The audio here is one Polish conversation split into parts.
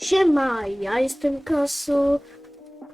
Siema, ja jestem Kasu,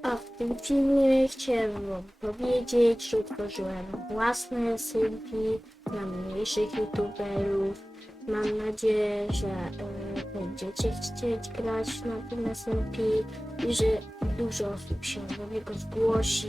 a w tym filmie chciałem wam powiedzieć, że utworzyłem własne SMP dla mniejszych youtuberów. Mam nadzieję, że e, będziecie chcieć grać na tym SMP i że dużo osób się do niego zgłosi.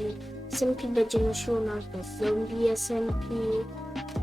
SMP będzie nosiło nazwę Zombie SMP,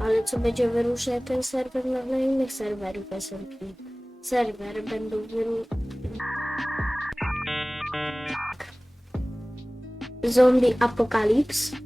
ale co będzie wyróżniać ten serwer na innych serwerów SMP? Serwer będą wyru- Zombie Apocalypse.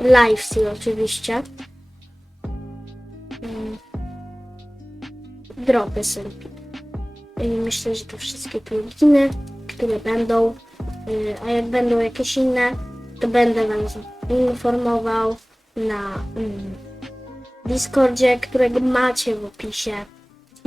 Livestream oczywiście. Mm. Dropy. I myślę, że to wszystkie pluginy, które będą. Y, A jak będą jakieś inne, to będę Was informował na mm, Discordzie, którego macie w opisie.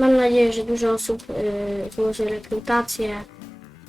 Mam nadzieję, że dużo osób y, złoży rekrutację.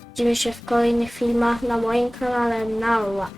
Widzimy się w kolejnych filmach na moim kanale. Nała.